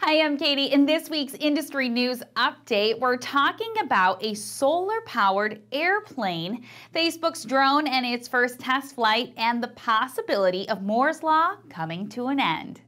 Hi, I'm Katie. In this week's industry news update, we're talking about a solar powered airplane, Facebook's drone and its first test flight, and the possibility of Moore's Law coming to an end.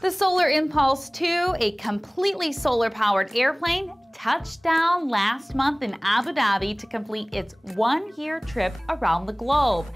The Solar Impulse 2, a completely solar powered airplane, touched down last month in Abu Dhabi to complete its one year trip around the globe.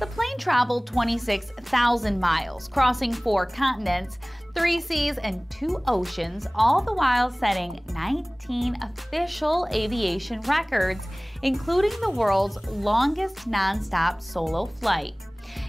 The plane traveled 26,000 miles, crossing four continents, three seas, and two oceans, all the while setting 19 official aviation records, including the world's longest nonstop solo flight.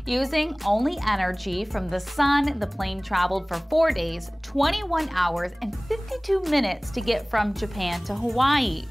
Using only energy from the sun, the plane traveled for four days, 21 hours, and 52 minutes to get from Japan to Hawaii.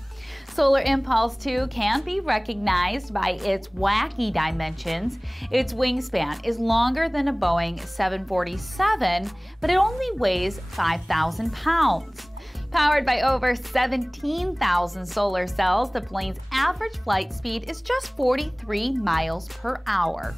Solar Impulse 2 can be recognized by its wacky dimensions. Its wingspan is longer than a Boeing 747, but it only weighs 5,000 pounds. Powered by over 17,000 solar cells, the plane's average flight speed is just 43 miles per hour.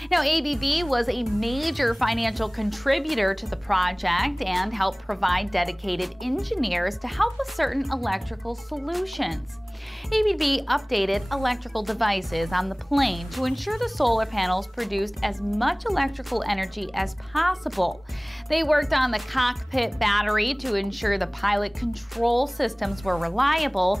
Now, ABB was a major financial contributor to the project and helped provide dedicated engineers to help with certain electrical solutions. ABB updated electrical devices on the plane to ensure the solar panels produced as much electrical energy as possible. They worked on the cockpit battery to ensure the pilot control systems were reliable,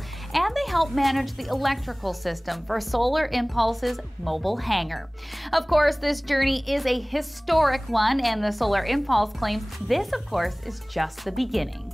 and they helped manage the electrical system for Solar Impulse's mobile hangar. Of course, this journey is a historic one, and the Solar Impulse claims this, of course, is just the beginning.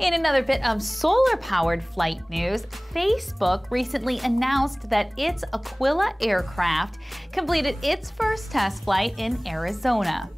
In another bit of solar powered flight news, Facebook recently announced that its Aquila aircraft completed its first test flight in Arizona.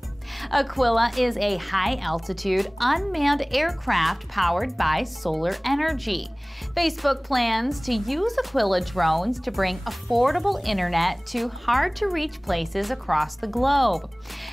Aquila is a high altitude unmanned aircraft powered by solar energy. Facebook plans to use Aquila drones to bring affordable internet to hard to reach places across the globe.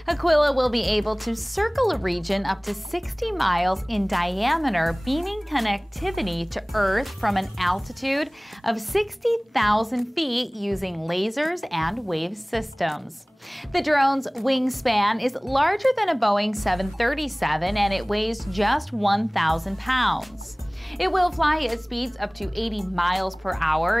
Aquila will be able to circle a region up to 60 miles in diameter, beaming connectivity to Earth from an altitude of 60,000 feet using lasers and wave systems. The drone's wingspan is larger than a Boeing 737 and it weighs just 1,000 pounds. It will fly at speeds up to 80 miles per hour,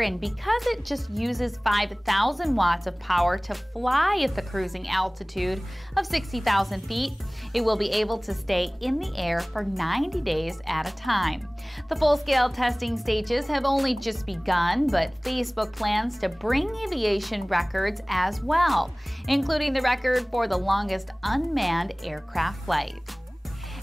and because it just uses 5,000 watts of power to fly at the cruising altitude of 60,000 feet, it will be able to stay in the air for 90 days at a time. The full-scale testing stages have only just begun, but Facebook plans to bring aviation records as well, including the record for the longest unmanned aircraft flight.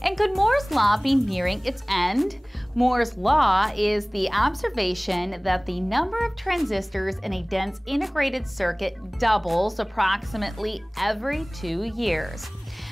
And could Moore's Law be nearing its end? Moore's Law is the observation that the number of transistors in a dense integrated circuit doubles approximately every two years.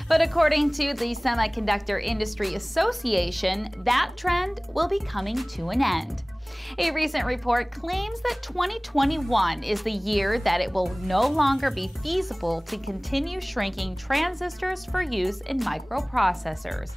But according to the Semiconductor Industry Association, that trend will be coming to an end. A recent report claims that 2021 is the year that it will no longer be feasible to continue shrinking transistors for use in microprocessors.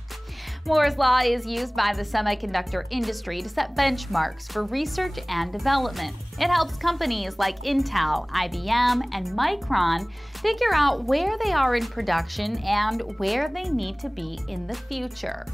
Moore's Law is used by the semiconductor industry to set benchmarks for research and development. It helps companies like Intel, IBM, and Micron figure out where they are in production and where they need to be in the future.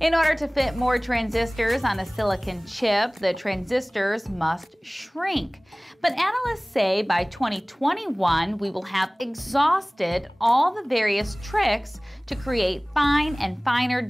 In order to fit more transistors on a silicon chip, the transistors must shrink. But analysts say by 2021, we will have exhausted all the various tricks to create fine and finer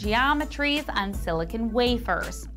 geometries on silicon wafers.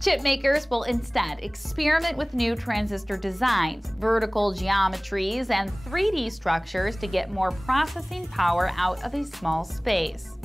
Chip makers will instead experiment with new transistor designs, vertical geometries, and 3D structures to get more processing power out of a small space.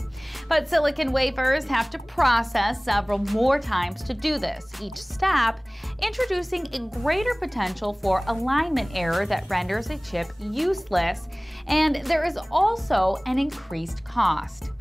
But silicon wafers have to process several more times to do this, each step introducing a greater potential for alignment error that renders a chip useless, and there is also an increased cost.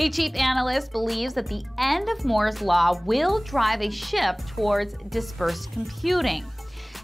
A chief analyst believes that the end of Moore's Law will drive a shift towards dispersed computing.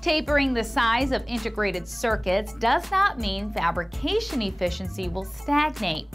Tapering the size of integrated circuits does not mean fabrication efficiency will stagnate.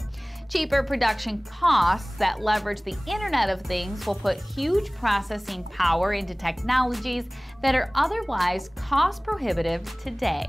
Cheaper production costs that leverage the Internet of Things will put huge processing power into technologies that are otherwise cost prohibitive today.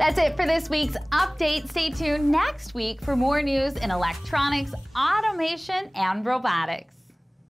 That's it for this week's update. Stay tuned next week for more news in electronics, automation, and robotics.